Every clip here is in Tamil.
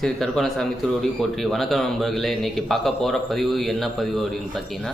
ஸ்ரீ கருப்பணசாமி திருவடி போற்றி. வணக்கம் நண்பர்களே இன்றைக்கி பார்க்க போகிற பதிவு என்ன பதிவு அப்படின்னு பார்த்தீங்கன்னா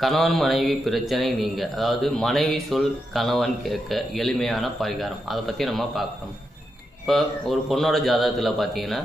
கணவன் மனைவி பிரச்சனை நீங்கள் அதாவது மனைவி சொல் கணவன் கேட்க எளிமையான பரிகாரம். அதை பற்றி நம்ம பார்க்கலாம் இப்போ ஒரு பொண்ணோட ஜாதகத்தில் பார்த்தீங்கன்னா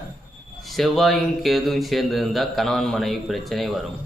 செவ்வாயும் கேதுவும் சேர்ந்து இருந்தால் கணவன் மனைவி பிரச்சனை வரும்.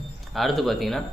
அடுத்து பார்த்தீங்கன்னா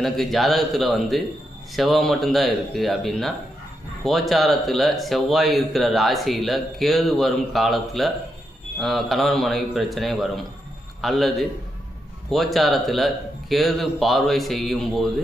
எனக்கு ஜாதகத்தில் வந்து செவ்வாய் மட்டும்தான் இருக்குது அப்படின்னா கோச்சாரத்தில் செவ்வாய் இருக்கிற ராசியில் கேது வரும் காலத்தில் கணவன் மனைவி பிரச்சனை வரும். அல்லது கோச்சாரத்தில் கேது பார்வை செய்யும்போது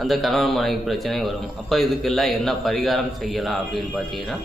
அந்த கணவன் மனைவி பிரச்சனை வரும். அப்போ இதுக்கெல்லாம் என்ன பரிகாரம் செய்யலாம் அப்படின்னு பார்த்தீங்கன்னா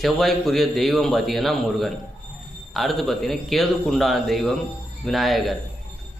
செவ்வாய்க்குரிய தெய்வம் பார்த்தீங்கன்னா முருகன். அடுத்து பார்த்தீங்கன்னா கேதுக்குண்டான தெய்வம் விநாயகர்.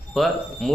இப்போ மு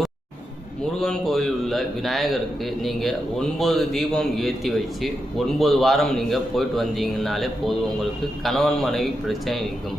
முருகன் கோயில் உள்ள விநாயகருக்கு நீங்கள் ஒன்பது தீபம் ஏற்றி வச்சு ஒன்பது வாரம் நீங்கள் போயிட்டு வந்தீங்கன்னாலே போதும். உங்களுக்கு கணவன் மனைவி பிரச்சனை இருக்கும்.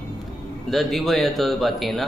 இந்த தீபம் ஏற்றுறது பார்த்தீங்கன்னா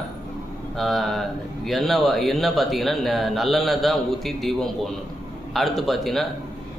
என்ன எண்ணெய் வ- எண்ணெய் பார்த்தீங்கன்னா நல்லெண்ணெய் தான் ஊற்றி தீபம் போடணும். அடுத்து பார்த்தீங்கன்னா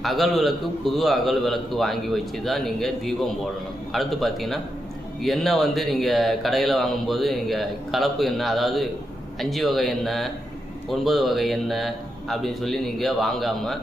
அகல் விளக்கு புது அகல் விளக்கு வாங்கி வச்சு தான் நீங்கள் தீபம் போடணும். அடுத்து பார்த்தீங்கன்னா எண்ணெய் வந்து நீங்கள் கடையில் வாங்கும்போது நீங்கள் கலப்பு எண்ணெய் அதாவது அஞ்சு வகை எண்ணெய் ஒன்பது வகை எண்ணெய் அப்படின்னு சொல்லி நீங்கள் வாங்காமல்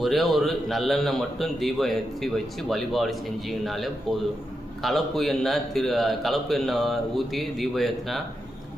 ஒரே ஒரு நல்லெண்ணெய் மட்டும் தீபம் ஏற்றி வச்சு வழிபாடு செஞ்சிங்கனாலே போதும். கலப்பு எண்ணெய் திரு கலப்பு எண்ணெய் ஊற்றி தீபம் ஏற்றினா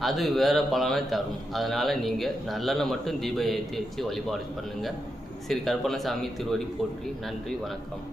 அது வேறு பலனை தரும். அதனால் நீங்கள் நல்லெண்ணெய் மட்டும் தீபம் ஏற்றி வச்சு வழிபாடு பண்ணுங்கள் ஸ்ரீ கருப்பணசாமி திருவடி போற்றி. நன்றி வணக்கம்.